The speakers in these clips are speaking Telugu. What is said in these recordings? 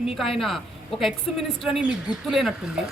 మీకు ఆయన ఒక ఎక్స్ మినిస్టర్ అని మీకు గుర్తులేనట్టుంది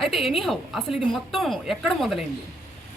అయితే ఎనీహౌ అసలు ఇది మొత్తం ఎక్కడ మొదలైంది?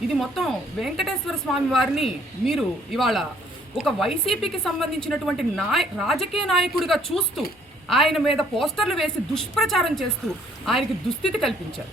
ఇది మొత్తం వెంకటేశ్వర స్వామి వారిని మీరు ఇవాళ ఒక వైసీపీకి సంబంధించినటువంటి నాయ రాజకీయ నాయకుడిగా చూస్తూ ఆయన మీద పోస్టర్లు వేసి దుష్ప్రచారం చేస్తూ ఆయనకి దుస్థితి కల్పించారు.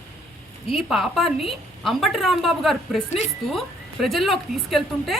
ఈ పాపాన్ని అంబటి రాంబాబు గారు ప్రశ్నిస్తూ ప్రజల్లోకి తీసుకెళ్తుంటే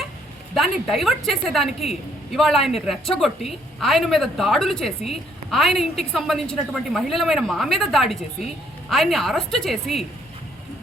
దాన్ని డైవర్ట్ చేసేదానికి ఇవాళ ఆయన్ని రెచ్చగొట్టి ఆయన మీద దాడులు చేసి ఆయన ఇంటికి సంబంధించినటువంటి మహిళలమైన మా మీద దాడి చేసి ఆయన్ని అరెస్ట్ చేసి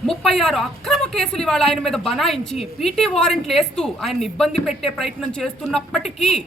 ముప్పై ఆరు అక్రమ కేసులు ఇవాళ ఆయన మీద బనాయించి పీటీ వారెంట్లు వేస్తూ ఆయన్ని ఇబ్బంది పెట్టే ప్రయత్నం చేస్తున్నప్పటికీ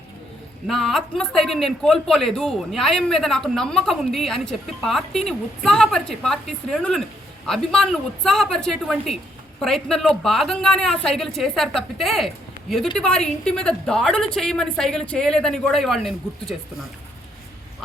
నా ఆత్మస్థైర్యం నేను కోల్పోలేదు. న్యాయం మీద నాకు నమ్మకం ఉంది అని చెప్పి పార్టీని ఉత్సాహపరిచే పార్టీ శ్రేణులను అభిమానులు ఉత్సాహపరిచేటువంటి ప్రయత్నంలో భాగంగానే ఆ సైగలు చేశారు తప్పితే ఎదుటి వారి ఇంటి మీద దాడులు చేయమని సైగలు చేయలేదని కూడా ఇవాళ నేను గుర్తు చేస్తున్నాను.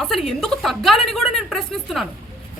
అసలు ఎందుకు తగ్గాలని కూడా నేను ప్రశ్నిస్తున్నాను.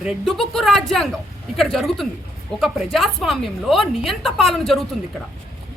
రెడ్డు బుక్కు రాజ్యాంగం ఇక్కడ జరుగుతుంది. ఒక ప్రజాస్వామ్యంలో నియంత పాలన జరుగుతుంది ఇక్కడ.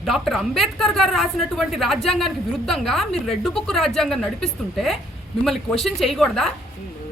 డాక్టర్ అంబేద్కర్ గారు రాసినటువంటి రాజ్యాంగానికి విరుద్ధంగా మీరు రెడ్డు బుక్కు రాజ్యాంగం నడిపిస్తుంటే మిమ్మల్ని క్వశ్చన్ చేయకూడదా?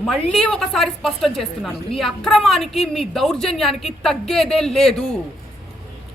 మళ్ళీ ఒకసారి స్పష్టం చేస్తున్నాను. మీ అక్రమానికి మీ దౌర్జన్యానికి తగ్గేదే లేదు.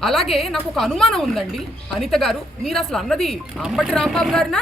అలాగే నాకు ఒక అనుమానం ఉందండి. అనిత గారు మీరు అసలు అన్నది అంబటి రాంబాబు గారినా?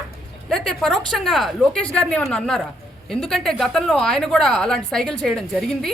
లేకపోతే పరోక్షంగా లోకేష్ గారిని ఏమన్నా అన్నారా? ఎందుకంటే గతంలో ఆయన కూడా అలాంటి సైకిల్ చేయడం జరిగింది.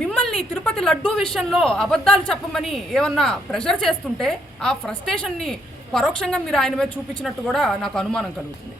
మిమ్మల్ని తిరుపతి లడ్డూ విషయంలో అబద్ధాలు చెప్పమని ఏమన్నా ప్రెషర్ చేస్తుంటే ఆ ఫ్రస్ట్రేషన్ని పరోక్షంగా మీరు ఆయన మీద చూపించినట్టు కూడా నాకు అనుమానం కలుగుతుంది.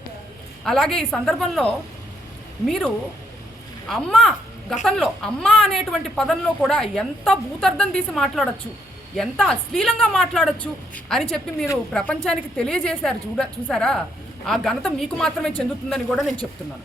అలాగే ఈ సందర్భంలో మీరు అమ్మ గతంలో అమ్మ అనేటువంటి పదంలో కూడా ఎంత భూతర్థం తీసి మాట్లాడచ్చు? ఎంత అశ్లీలంగా మాట్లాడొచ్చు అని చెప్పి మీరు ప్రపంచానికి తెలియజేశారు చూడ చూసారా? ఆ ఘనత మీకు మాత్రమే చెందుతుందని కూడా నేను చెప్తున్నాను.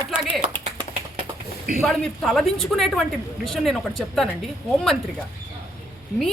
అట్లాగే ఇవాళ మీరు తలదించుకునేటువంటి విషయం నేను ఒకటి చెప్తానండి. హోంమంత్రిగా మీ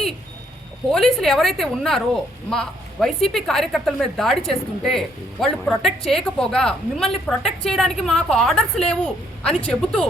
పోలీసులు ఎవరైతే ఉన్నారో మా వైసీపీ కార్యకర్తల మీద దాడి చేస్తుంటే వాళ్ళు ప్రొటెక్ట్ చేయకపోగా మిమ్మల్ని ప్రొటెక్ట్ చేయడానికి మాకు ఆర్డర్స్ లేవు అని చెబుతూ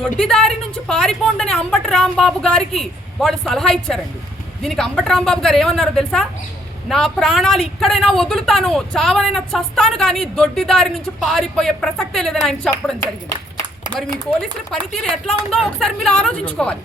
దొడ్డిదారి నుంచి పారిపోండని అంబటి రాంబాబు గారికి వాళ్ళు సలహా ఇచ్చారండి. దీనికి అంబటి రాంబాబు గారు ఏమన్నారో తెలుసా? నా ప్రాణాలు ఇక్కడైనా వదులుతాను చావనైనా చస్తాను కానీ దొడ్డిదారి నుంచి పారిపోయే ప్రసక్తే లేదని ఆయన చెప్పడం జరిగింది. మరి మీ పోలీసుల పనితీరు ఎట్లా ఉందో ఒకసారి మీరు ఆలోచించుకోవాలి.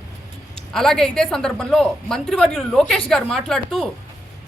అలాగే ఇదే సందర్భంలో మంత్రివర్యులు లోకేష్ గారు మాట్లాడుతూ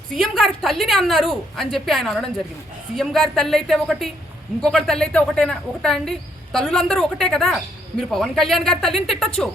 సీఎం గారి తల్లిని అన్నారు అని చెప్పి ఆయన అనడం జరిగింది. సీఎం గారి తల్లి అయితే ఒకటి ఇంకొకటి తల్లి అయితే ఒకటేనా ఒకటా అండి? తల్లులందరూ ఒకటే కదా? మీరు పవన్ కళ్యాణ్ గారి తల్లిని తిట్టొచ్చు.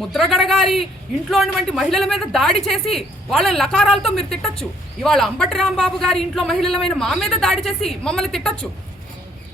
ముద్రగడ గారి ఇంట్లో ఉన్నటువంటి మహిళల మీద దాడి చేసి వాళ్ళని లకారాలతో మీరు తిట్టొచ్చు. ఇవాళ అంబటి రాంబాబు గారి ఇంట్లో మహిళలమైన మా మీద దాడి చేసి మమ్మల్ని తిట్టొచ్చు.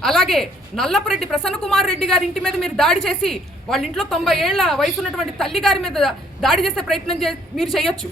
అలాగే నల్లపురెడ్డి ప్రసన్న కుమార్ రెడ్డి గారి ఇంటి మీద మీరు దాడి చేసి వాళ్ళ ఇంట్లో తొంభై ఏళ్ళ వయసు ఉన్నటువంటి తల్లి గారి మీద దాడి చేసే ప్రయత్నం చే మీరు చేయొచ్చు.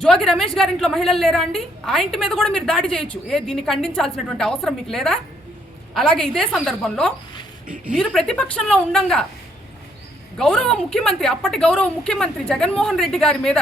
జోగి రమేష్ గారి ఇంట్లో మహిళలు లేరా అండి? ఆ ఇంటి మీద కూడా మీరు దాడి చేయొచ్చు. ఏ దీన్ని ఖండించాల్సినటువంటి అవసరం మీకు లేదా? అలాగే ఇదే సందర్భంలో మీరు ప్రతిపక్షంలో ఉండంగా గౌరవ ముఖ్యమంత్రి అప్పటి గౌరవ ముఖ్యమంత్రి జగన్మోహన్ రెడ్డి గారి మీద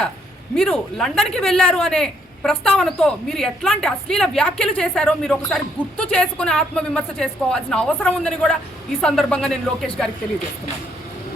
మీరు లండన్కి వెళ్ళారు అనే ప్రస్తావనతో మీరు ఎట్లాంటి అశ్లీల వ్యాఖ్యలు చేశారో మీరు ఒకసారి గుర్తు చేసుకుని ఆత్మవిమర్శ చేసుకోవాల్సిన అవసరం ఉందని కూడా ఈ సందర్భంగా నేను లోకేష్ గారికి తెలియజేస్తున్నాను.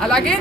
అలాగే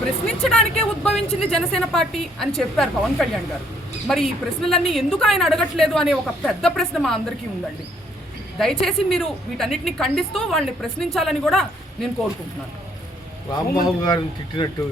ప్రశ్నించడానికే ఉద్భవించింది జనసేన పార్టీ అని చెప్పారు పవన్ కళ్యాణ్ గారు. మరి ఈ ప్రశ్నలన్నీ ఎందుకు ఆయన అడగట్లేదు అనే ఒక పెద్ద ప్రశ్న మా అందరికీ ఉందండి. దయచేసి మీరు వీటన్నిటిని ఖండిస్తూ వాళ్ళని ప్రశ్నించాలని కూడా నేను కోరుకుంటున్నాను. రాంబాబు గారిని తిట్టినట్టు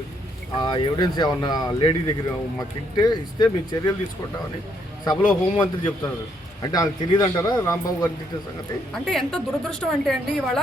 ఆ ఎవిడెన్స్ ఏమన్నా లేడీ దగ్గర మాకు ఇస్తే ఇస్తే మేము చర్యలు తీసుకుంటామని సభలో హోంమంత్రి చెప్తున్నారు. అంటే ఆమెకు తెలియదు అంటారా రాంబాబు గారిని తిట్టిన సంగతి? అంటే ఎంత దురదృష్టం అంటే అండి ఇవాళ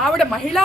ఆవిడ మహిళ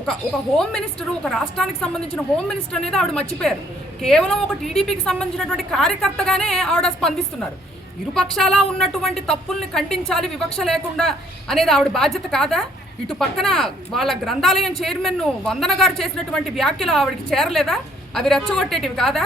ఒక ఒక హోమ్ మినిస్టర్ ఒక రాష్ట్రానికి సంబంధించిన హోమ్ మినిస్టర్ అనేది ఆవిడ మర్చిపోయారు. కేవలం ఒక టీడీపీకి సంబంధించినటువంటి కార్యకర్తగానే ఆవిడ స్పందిస్తున్నారు. ఇరుపక్షాల ఉన్నటువంటి తప్పుల్ని ఖండించాలి వివక్ష లేకుండా అనేది ఆవిడ బాధ్యత కాదా? ఇటు పక్కన వాళ్ళ గ్రంథాలయం చైర్మన్ను వందన గారు చేసినటువంటి వ్యాఖ్యలు ఆవిడకి చేరలేదా? అవి రెచ్చగొట్టేటివి కాదా?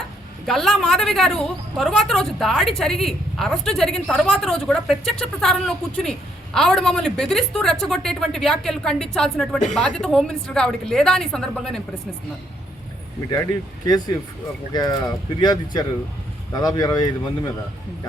గల్లా మాధవి గారు తరువాత రోజు దాడి జరిగి అరెస్టు జరిగిన తరువాత రోజు కూడా ప్రత్యక్ష ప్రసారంలో కూర్చుని ఆవిడ మమ్మల్ని బెదిరిస్తూ రెచ్చగొట్టేటువంటి వ్యాఖ్యలు ఖండించాల్సినటువంటి బాధ్యత హోమ్ మినిస్టర్గా ఆవిడకి లేదా అని సందర్భంగా నేను ప్రశ్నిస్తున్నాను. మీ డాడీ కేసు ఒక ఫిర్యాదు ఇచ్చారు దాదాపు ఇరవై ఐదు మంది మీద.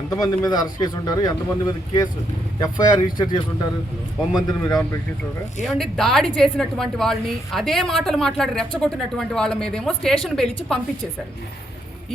ఎంతమంది మీద అరెస్ట్ చేసి ఉంటారు? ఎంతమంది మీద కేసు? ఎఫ్ఐఆర్ రిజిస్టర్ చేసి ఉంటారు? హోంమంత్రిని మీరు ఏమైనా ఏమండి దాడి చేసినటువంటి వాళ్ళని అదే మాటలు మాట్లాడి రెచ్చగొట్టినటువంటి వాళ్ళ మీదేమో స్టేషన్ బెయిల్ ఇచ్చి పంపించేశారు.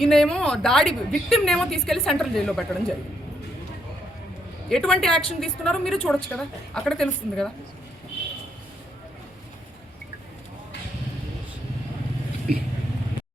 ఈయనేమో దాడి విక్టిమ్నేమో తీసుకెళ్ళి సెంట్రల్ జైల్లో పెట్టడం జరిగింది. ఎటువంటి యాక్షన్ తీసుకున్నారో మీరు చూడొచ్చు కదా. అక్కడ తెలుస్తుంది కదా.